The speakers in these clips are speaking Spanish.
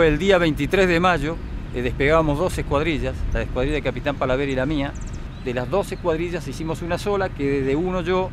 fue el día 23 de mayo, eh, despegábamos dos escuadrillas, la escuadrilla del Capitán Palaver y la mía. De las dos escuadrillas hicimos una sola, que de uno yo,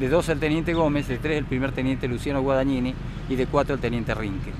de dos el Teniente Gómez, de tres el primer Teniente Luciano Guadagnini y de cuatro el Teniente Rinque.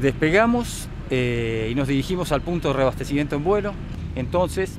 Despegamos eh, y nos dirigimos al punto de reabastecimiento en vuelo. Entonces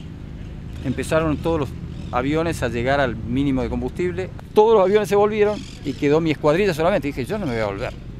empezaron todos los aviones a llegar al mínimo de combustible. Todos los aviones se volvieron y quedó mi escuadrilla solamente. dije, yo no me voy a volver.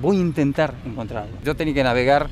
Voy a intentar encontrarlo. Yo tenía que navegar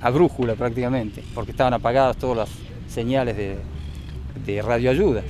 a brújula prácticamente, porque estaban apagadas todas las señales de, de radioayuda.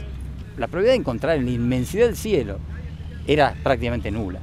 La probabilidad de encontrar en la inmensidad del cielo era prácticamente nula.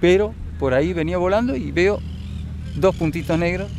Pero por ahí venía volando y veo dos puntitos negros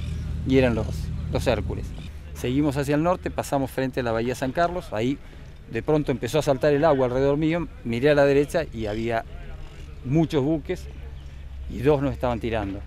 y eran los, los Hércules. Seguimos hacia el norte, pasamos frente a la bahía San Carlos, ahí de pronto empezó a saltar el agua alrededor mío, miré a la derecha y había muchos buques y dos nos estaban tirando.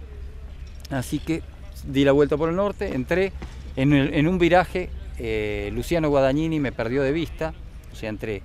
Así que di la vuelta por el norte, entré en, un viraje, eh, Luciano Guadagnini me perdió de vista, o sea, entré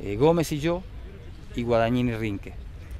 eh, Gómez y yo y Guadagnini Rinque.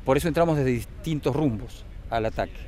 Por eso entramos desde distintos rumbos al ataque.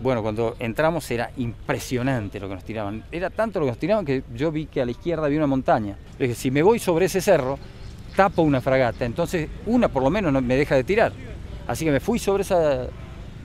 Bueno, cuando entramos era impresionante lo que nos tiraban. Era tanto lo que nos tiraban que yo vi que a la izquierda había una montaña. Le dije, si me voy sobre ese cerro, tapo una fragata. Entonces, una por lo menos no me deja de tirar. Así que me fui sobre, esa,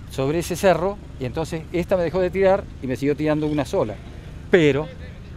sobre ese cerro y entonces esta me dejó de tirar y me siguió tirando una sola. Pero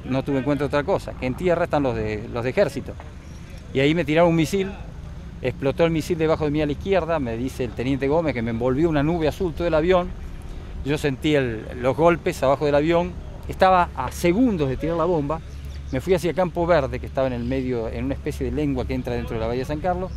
no tuve en cuenta otra cosa, que en tierra están los de, los de ejército. Y ahí me tiraron un misil, explotó el misil debajo de mí a la izquierda, me dice el teniente Gómez que me envolvió una nube azul todo el avión yo sentí los golpes abajo del avión, estaba a segundos de tirar la bomba, me fui hacia Campo Verde, que estaba en el medio, en una especie de lengua que entra dentro de la Bahía de San Carlos,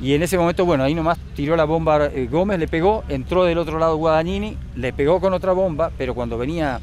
y en ese momento, bueno, ahí nomás tiró la bomba eh, Gómez, le pegó, entró del otro lado Guadagnini, le pegó con otra bomba, pero cuando venía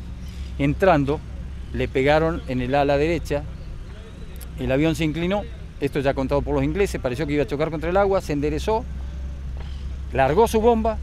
entrando, le pegaron en el ala derecha, el avión se inclinó, esto ya contado por los ingleses, pareció que iba a chocar contra el agua, se enderezó, largó su bomba,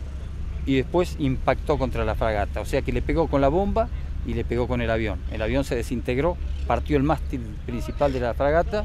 y después impactó contra la fragata. O sea que le pegó con la bomba y le pegó con el avión. El avión se desintegró, partió el mástil principal de la fragata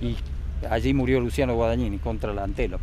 y allí murió Luciano Guadagnini contra la Antelo.